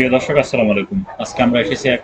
প্রিয় দর্শক, আসসালামু আলাইকুম। আজকে আমরা এসেছি এক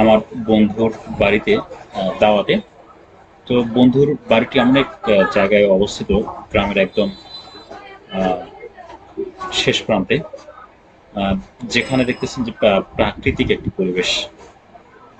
আমার বন্ধুর বাড়িতে দাওয়াতে। তো বন্ধুর বাড়িটি এমন এক জায়গায় অবস্থিত, গ্রামের একদম শেষ প্রান্তে। যেখানে দেখতেছেন যে প্রাকৃতিক একটি পরিবেশ।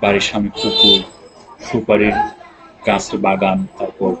বাড়ির সামনে পুকুর, সুপারির গাছের বাগান, তারপর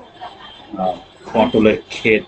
পটলের ক্ষেত।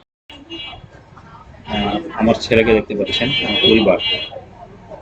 আমার ছেলেকে দেখতে পাচ্ছেন পরিবার।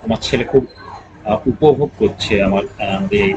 আমার ছেলে খুব উপভোগ করছে আমার আমাদের এই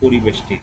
পরিবেশটি।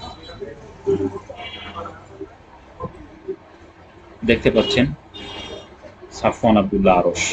দেখতে পাচ্ছেন সাফওয়ান আব্দুল্লাহ আরস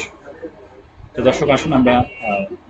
তো দর্শক, আসুন আমরা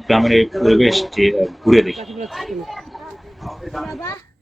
গ্রামের এই পরিবেশটি ঘুরে দেখি।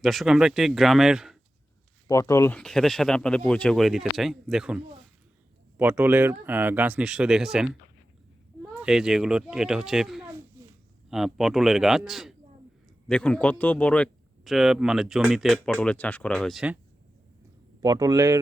দর্শক, আমরা একটি গ্রামের পটল ক্ষেতের সাথে আপনাদের পরিচয় করে দিতে চাই। দেখুন, পটলের গাছ নিশ্চয়ই দেখেছেন। এই যে এগুলো, এটা হচ্ছে পটলের গাছ। দেখুন কত বড় একটা মানে জমিতে পটলের চাষ করা হয়েছে। পটলের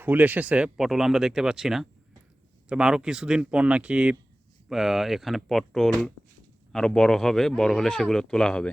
ফুল এসেছে পটল আমরা দেখতে পাচ্ছি না। তবে আরও কিছুদিন পর নাকি এখানে পটল আরও বড় হবে বড় হলে সেগুলো তোলা হবে।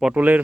পটলের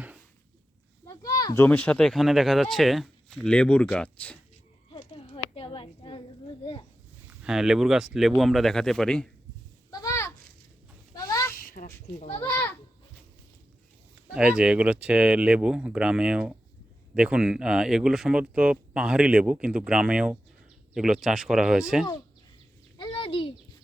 জমির সাথে এখানে দেখা যাচ্ছে লেবুর গাছ। হ্যাঁ লেবুর গাছ লেবু আমরা দেখাতে পারি। এই যে এগুলো হচ্ছে লেবু গ্রামেও। দেখুন এগুলো সম্ভবত পাহাড়ি লেবু কিন্তু গ্রামেও এগুলো চাষ করা হয়েছে।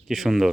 কি সুন্দর।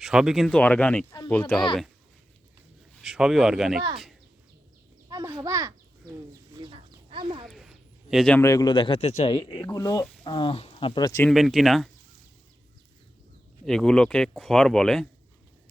সবই কিন্তু অর্গানিক বলতে হবে। সবই অর্গানিক। এই যে আমরা এগুলো দেখাতে চাই এগুলো আপনারা চিনবেন কি না এগুলোকে খড় বলে।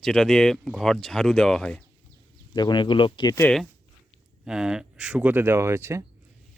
যেটা দিয়ে ঘর ঝাড়ু দেওয়া হয়। দেখুন, এগুলো কেটে শুকোতে দেওয়া হয়েছে।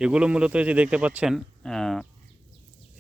এগুলো মূলত যে দেখতে পাচ্ছেন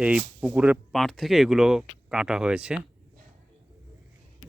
এই পুকুরের পাড় থেকে এগুলো কাটা হয়েছে।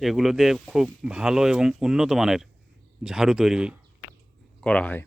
এগুলো দিয়ে খুব ভালো এবং উন্নত মানের ঝাড়ু তৈরি করা হয়।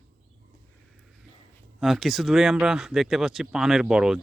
কিছু দূরে আমরা দেখতে পাচ্ছি পানের বরজ।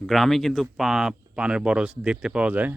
গ্রামে কিন্তু পা, পানের বরজ দেখতে পাওয়া যায়।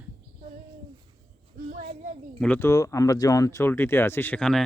মূলত আমরা যে অঞ্চলটিতে আছি, সেখানে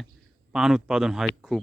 পান উৎপাদন হয় খুব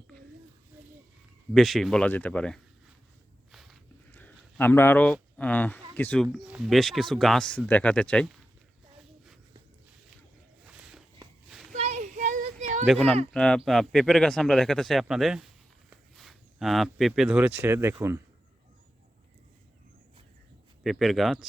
বেশি বলা যেতে পারে। আমরা আরও কিছু, বেশ কিছু গাছ দেখাতে চাই। দেখুন পেঁপের গাছ আমরা দেখাতে চাই আপনাদের। পেঁপে ধরেছে, দেখুন। পেঁপের গাছ।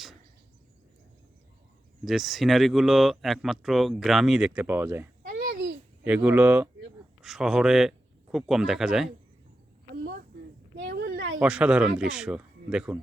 যে সিনারিগুলো একমাত্র গ্রামেই দেখতে পাওয়া যায়। এগুলো শহরে খুব কম দেখা যায়। অসাধারণ দৃশ্য, দেখুন।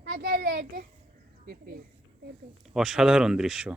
অসাধারণ দৃশ্য।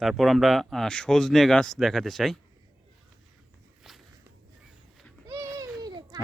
তারপর আমরা সজনে গাছ দেখাতে চাই।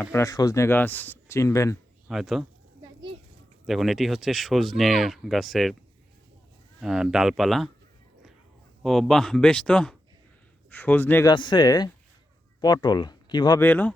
আপনারা সজনে গাছ চিনবেন হয়তো। দেখুন এটি হচ্ছে সজনে গাছের ডালপালা। ও বাহ বেশ তো। সজনে গাছে পটল কীভাবে এলো?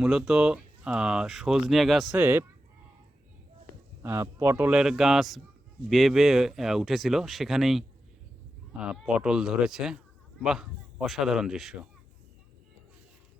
মূলত সজনে গাছে পটলের গাছ বেয়ে বেয়ে উঠেছিল। সেখানেই পটল ধরেছে। বাহ অসাধারণ দৃশ্য।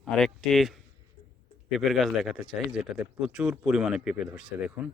আর একটি পেঁপের গাছ দেখাতে চাই, যেটাতে প্রচুর পরিমাণে পেঁপে ধরছে, দেখুন।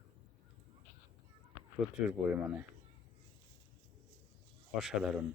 প্রচুর পরিমাণে। অসাধারণ।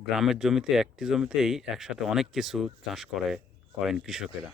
গ্রামের জমিতে, একটি জমিতেই একসাথে অনেক কিছু চাষ করে, করেন কৃষকেরা।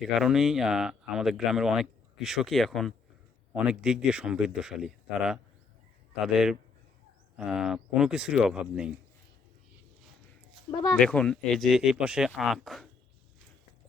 এ কারণেই আমাদের গ্রামের অনেক কৃষকই এখন অনেক দিক দিয়ে সমৃদ্ধশালী। তারা তাদের কোনো কিছুরই অভাব নেই। দেখুন এই যে এই পাশে আখ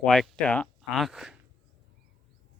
কয়েকটা আখ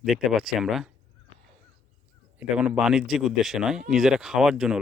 দেখতে পাচ্ছি আমরা। এটা কোনো বাণিজ্যিক উদ্দেশ্যে নয় নিজেরা খাওয়ার জন্য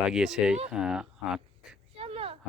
লাগিয়েছে আখ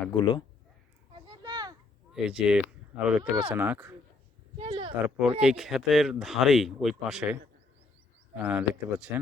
আখগুলো। এই যে আরও দেখতে পাচ্ছেন আখ। তারপর এই ক্ষেতের ধারেই ওই পাশে দেখতে পাচ্ছেন।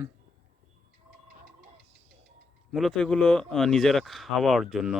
মূলত এগুলো নিজেরা খাওয়ার জন্য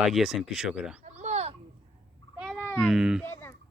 লাগিয়েছেন কৃষকেরা।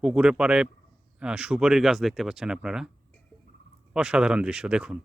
পুকুরের পাড়ে সুপারির গাছ দেখতে পাচ্ছেন আপনারা? অসাধারণ দৃশ্য দেখুন।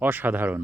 অসাধারণ।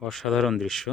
অসাধারণ দৃশ্য।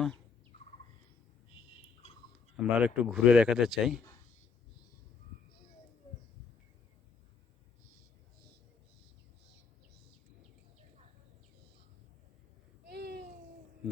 আমরা আর একটু ঘুরে দেখাতে চাই।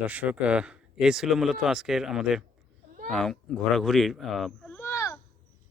দর্শক এই ছিল মূলত আজকের আমাদের ঘোরাঘুরির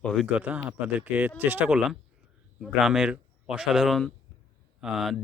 অভিজ্ঞতা। আপনাদেরকে চেষ্টা করলাম গ্রামের অসাধারণ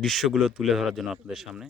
দৃশ্যগুলো তুলে ধরার জন্য আপনাদের সামনে।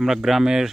আমরা গ্রামের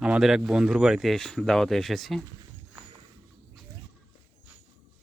আমাদের এক বন্ধুর বাড়িতে দাওয়াতে এসেছি।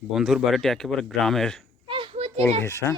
বন্ধুর বাড়িটি একেবারে গ্রামের কোল ঘেঁষা।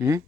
হুম?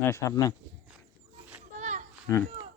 না সামনে। হুম।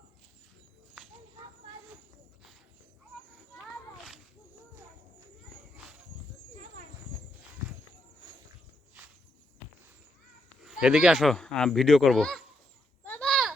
এদিকে আসো ভিডিও করব।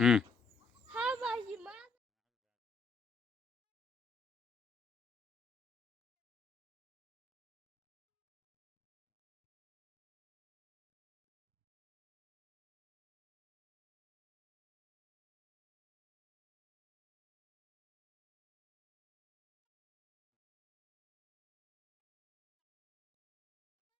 হুম।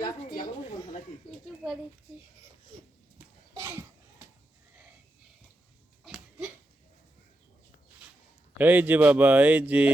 বালতি যেমন বলছে নাকি? কিছু করেছি এই যে বাবা এই যে।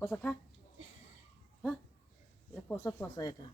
পচা খা। হ্যাঁ? এটা পচা পচা এটা।